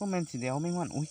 พว่าแมนสีเดียวไม่งอนอุ้ย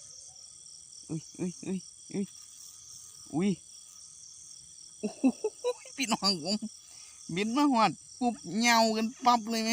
อุ้ยอุ้ยอุ้ยอุ้ยอุ้ยโอ้โหพี่น้องผมบินมาหอดปุ๊บเหงากันปั๊บเลยไหม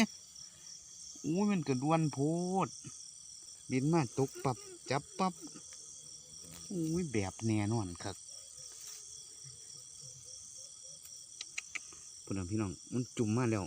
อุ้ยมันกระดวนโพด บินมาตกปับจับปับอุ้ยแบบแน่นอนครับพุ่นนะพี่น้องมันจุ่มมาแล้ว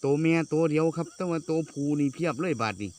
โตวเมียตัวเดียวครับแต่ว่าตัวผูนี่เพียบเลยบาดนี่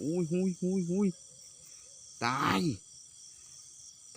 อุ้ยหุยหุยหุยตาย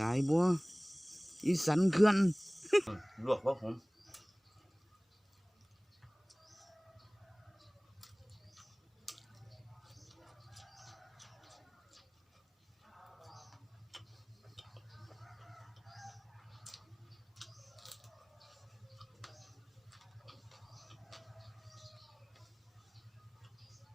ตายบัวอีสันเขื่อนลวกว่าผม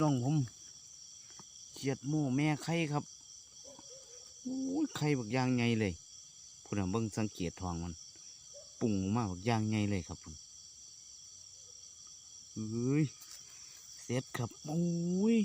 น้องผมเจียดโม่แม่ไข่ครับโอ้ยไข่บักยางไงเลยพูดถึงเบิ่งสังเกตทองมัน ปุ่งออกบักยางไงเลยครับผมเอ้ยเสร็จครับโอ้ย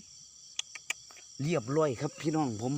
เรียบร้อยครับ พี่น้องผม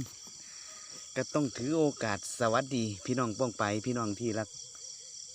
ก็ต้องถือโอกาสสวัสดี พี่น้องป้องไปพี่น้องที่รัก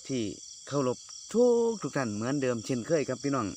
ที่เคารพทุกทุกท่านเหมือนเดิมเช่นเคยครับพี่น้อง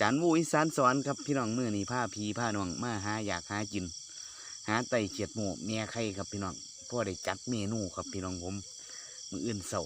จานวูอีสานสอนครับพี่น้องมือนี่ผ้าพีผ้าน้องมาหาอยากหากิน หาไตเขียดหมูเมียไข่ครับพี่น้องพ่อได้จัดเมนูครับพี่น้องผมมืออื่นเสา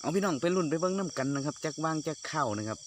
เอาพี่น้องไปรุ่นไปเบิ้งน้ำกันนะครับจักว่างจักเข้านะครับ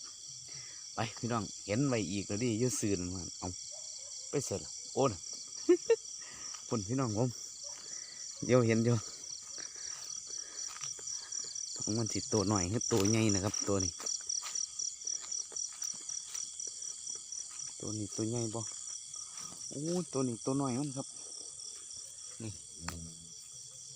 ไปพี่น้องเห็นไว้อีกแล้วดิยืดซื่นมันเอาไปเสร็จแล้วโอ้นะพุ่นพี่น้องผมเดี๋ยวเห็นเดี๋ยวของมันสิตัวหน่อยคือตัวใหญ่นะครับตัวนี้ ตัวนี้ตัวใหญ่บ่โอ้ยตัวนี้ตัวน้อยมันครับ นี่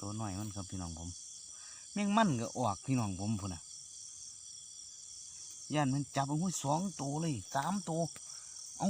ตัวน้อยมันครับพี่น้องผม แมงมันก็ออกพี่น้องผมพุ่นน่ะย่านมันจับเอาหุ้ยสองตัวเลยสามตัว เอา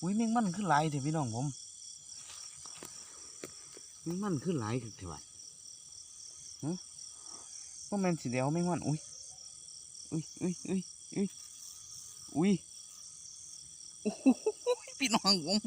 อุ้ยแมงมันขึ้นหลายเถอะพี่น้องผมแมงมันขึ้นหลายเถอะวะฮะว่าแมนสีเดียวแมงมันอุ้ยอุ้ยอุ้ยอุ้ยอุ้ย อุ้ยโอ้โหพี่น้องผม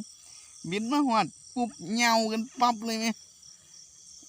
บินมาหอดปุ๊บเงากันปั๊บเลยไหม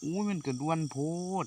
อุ้ยมันกระดวนโพด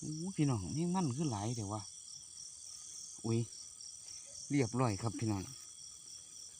อู้พี่น้องนี่มันคือหลายแต่ว่าอุ้ยเรียบร้อยครับพี่น้อง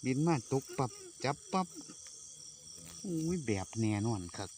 บินมาตกปับจับปับอุ้ยแบบแน่นอนครับ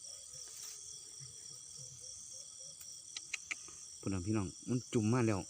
พุ่นนะพี่น้อง มันจุ่มมาแล้ว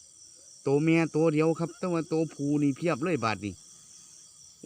ตัวเมียตัวเดียวครับแต่ว่าตัวผูนี่เพียบเลยบาดนี่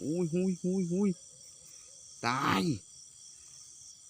อุ้ยหุยหุยหุยตาย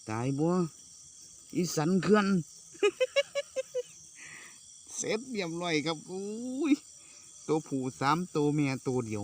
ตายบัวอีสันเขื่อนเสร็จเรียบร้อยครับอุ้ยตัวผูสามตัวเมียตัวเดียว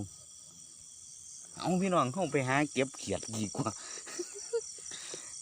เอาพี่น้องเข้าไปหาเก็บเขียดดีกว่า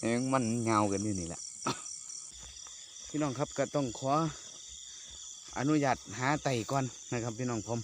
เองมันเงากันนี่นี่แหละพี่น้องครับก็ต้องขอ อนุญาตหาไต่ก่อนนะครับพี่น้องผม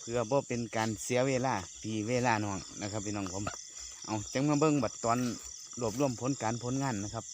เพื่อบ่เป็นการเสียเวลาพี่เวลาน้องนะครับพี่น้องผมเอาจังมาเบิ้งบัดตอนรวบรวมผลการผลงานนะครับ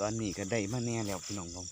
ตอนนี้ก็ได้มาแน่แล้วพี่น้องผม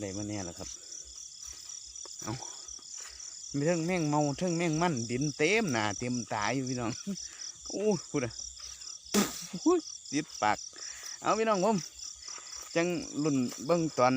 ได้มาแน่แล้วครับเอามีเทิงแมงเมาเทิงแมงมันดินเต็มหนาเต็มตายอยู่พี่น้องโอ้พูดอะยติดปาก เอาพี่น้องผมจังรุ่นเบิ้งตอน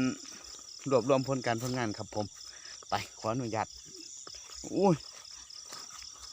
รวบรวมผลการผลงานครับผม ไปขออนุญาตอุ้ย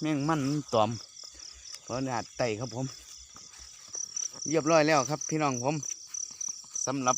แม่งมันตอมขออนุญาตไต่ครับผม เรียบร้อยแล้วครับพี่น้องผมสำหรับ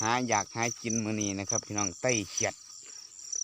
หาอยากหากินมือนี้นะครับ พี่น้องไต่เขียด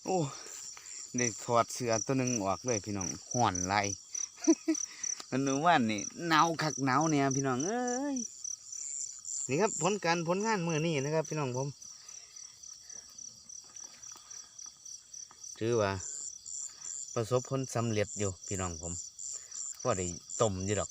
โอ้ได้ถอดเสื้อตัวหนึ่งออกเลยพี่น้องห่อนไหลมันนึกว่านี่หนาวคักหนาวเนี่ยพี่น้องเอ้ยนี่ครับผลการผลงานมือนี้นะครับ พี่น้องผม ถือว่า ประสบผลสำเร็จอยู่พี่น้องผมก็ได้ต้มอยู่ดอก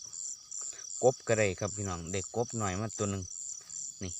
กบก็ได้ครับพี่น้องได้กกบหน่อยมาตัวหนึ่งนี่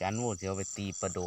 จานโว้จะเอาไปตีปลาโด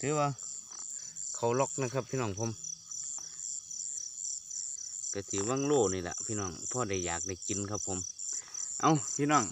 ถือว่า เขาล็อกนะครับพี่น้องผมก็ถือว่างโลนี่แหละพี่น้องพ่อได้อยากได้กินครับผม เอาพี่น้อง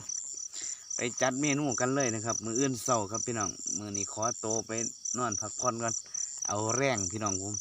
ไปจัดเมนูกันเลยนะครับ มืออื่นเศร้าครับพี่น้องมือนี้ขอโตไป นอนพักผ่อนก่อนเอาแรงพี่น้องผม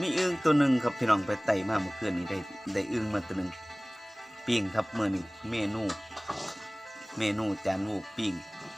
มีอึ้งตัวหนึ่งครับพี่น้องไปไต่มาเมื่อคืนนี้ได้ได้อึ้งมาตัวหนึ่งปิ้งครับเมื่อนี้เมนูเมนูจานวูปิ้ง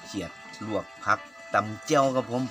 เขียดลวกผักตำเจียวครับผม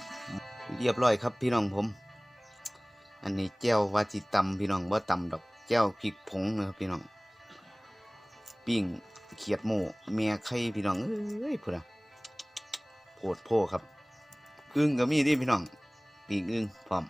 เรียบร้อยครับพี่น้องผม อันนี้เจียววาจิตำพี่น้องว่าตำดอกเจียวพริกผงนะครับพี่น้องปิ้งเขียดหมูเมียไข่พี่น้องเอ้ยพูดอะโพดโพครับอึ้งก็มีดิพี่น้องปีกอึ้งพร้อม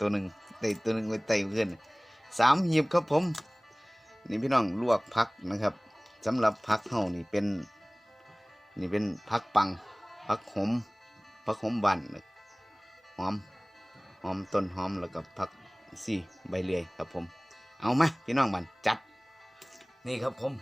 ตัวหนึ่ง ได้ตัวหนึ่งไปไต่เพื่อนสามหีบครับผม นี่พี่น้องลวกพักนะครับสำหรับพักเฮานี่เป็น นี่เป็นพักปังพักหอมพักหอมบานหอมหอมต้นหอมแล้วก็พักสี่ใบเลื่อยครับผม เอาไหมพี่น้องบันจัด นี่ครับผม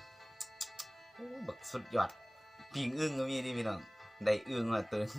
โอ้บักสุดยอดปิงอึ้งก็มีนี่พี่น้องได้อึ้งมาตัวหนึ่ง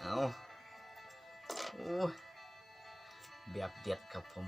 เอาโอ้ แบบเด็ดครับผม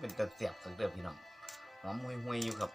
เป็นตะเสียบสักเดือพี่น้องหอมห่วยๆอยู่ครับ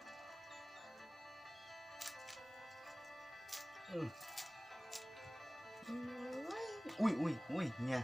อุ้ยอุ้ยอุ้ยเนี่ย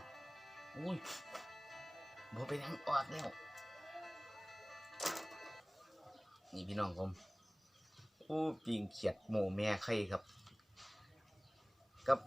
อุ้ยบอไปทางออกแล้วนี่พี่น้องผมโอ้ปิงเขียดหมูแม่ไข่ครับ กับ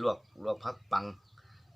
ลวกลวกผักปัง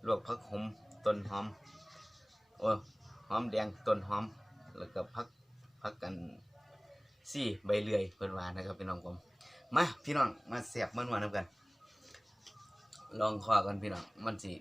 ลวกผักหอมต้นหอม โอ้หอมแดงต้นหอม แล้วก็พักพักกันสี่ใบเลื่อยเพิ่นวานะครับพี่น้องผมมาพี่น้องมาเสียบมันวนๆนำกัน ลองคอกันพี่น้องมันสิ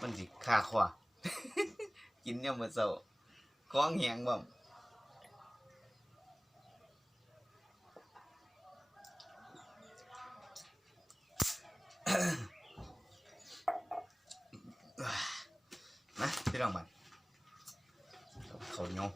มันสิคาคอกินเนี่ยามมื่อเช้าคล้องแหงบ่ นะพี่น้องบัน เขาวเหนียว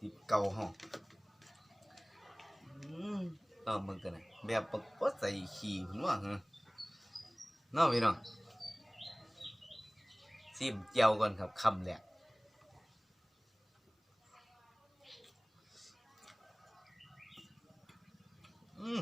ติดเกาห้องเออมึงกันนะแบบปกปใส่ขี้หัวเหรอเน้องพี่น้องซิมเจียวก่อนครับคำแรกอืม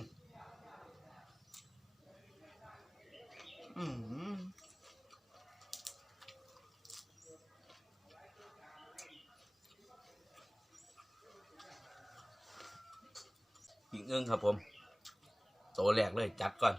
อืม ปีกเอื้องครับผมโตแรกเลยจัดก่อน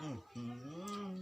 อืมอืม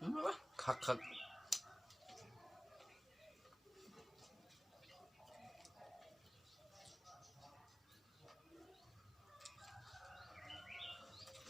อืมคักคัก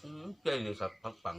อืมเจ๋งเลยครับพักปัง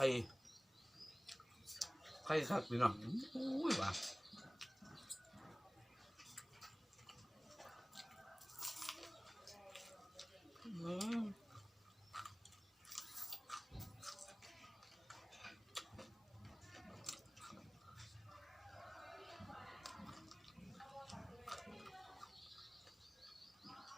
ไข่ ไข่คับพี่น้องอุ้ยว่ะ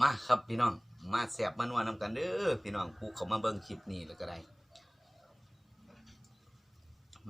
มาครับพี่น้อง มาแสบมานวนำกันเด้อพี่น้องผู้เขามาเบิ่งคลิปนี้แล้วก็ได้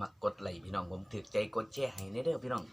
มากดไลค์พี่น้องผมถือใจกดแชร์ให้ในเด้อพี่น้อง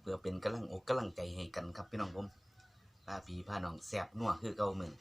เพื่อเป็นกำลังอกกำลังใจให้กันครับพี่น้องผมพาพี่พาน้องแสบนัวคือเก่าเหมือน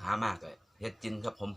หามากเลยเฮ็ดจินครับผม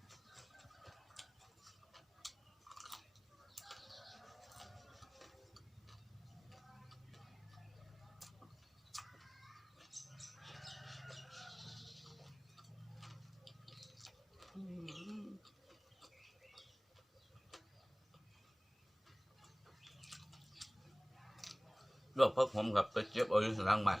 ลวกพักผมกับไปเจ็บเอาอยู่หลังบ้าน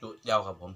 จุดยาวครับผม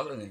พักอันนี้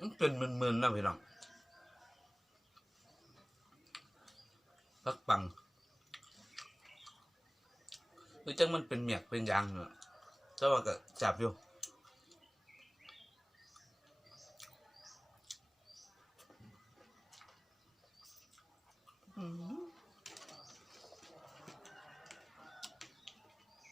มันเป็นมึนๆนะพี่น้องพักปังหรือจังมันเป็นเมียกเป็นยางเนอะแต่ว่าก็จับอยู่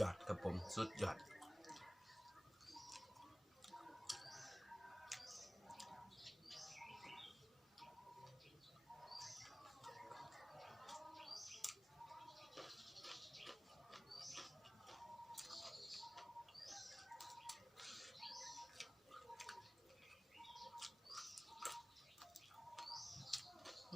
ยอดครับผม สุดยอด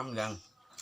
หอมดัง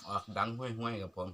ออกดังห้วยๆกับผม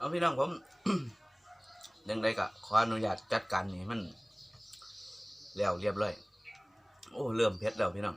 เอาพี่น้องผมยังไงก็ขออนุญาตจัดการนี่มันแล้วเรียบร้อย โอ้เริ่มเผ็ดแล้วพี่น้อง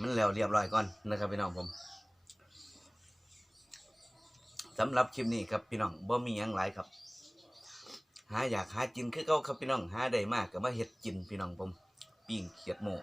มันแล้วเรียบร้อยก่อนนะครับพี่น้องผมสำหรับคลิปนี้ครับพี่น้องบ่มีหยังหลายครับ หาอยากหากินคือเก่าครับพี่น้องหาได้มากก็มาเฮ็ดกินพี่น้องผมปิ้งเขียดหมู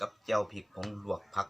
กับเจ้าพริกผงลวกผัก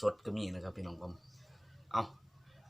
สดก็มีนะครับพี่น้องผม เอา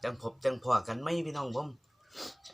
จังพบจังพอกันไหมพี่น้องผม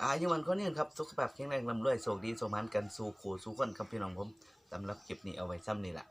อายุวันก็เนี่ยครับสุขภาพแข็งแรงลำรวยโชคดีสมานกันสู่ขู่สู่คนครับพี่น้องผมสำหรับคลิปนี้เอาไว้ซ้ำนี่แหละ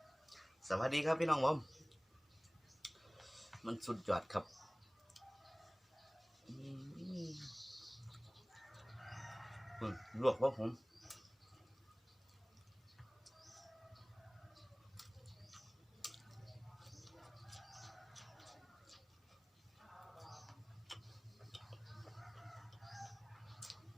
สวัสดีครับพี่น้องผม มันสุดยอดครับลวกว่าผม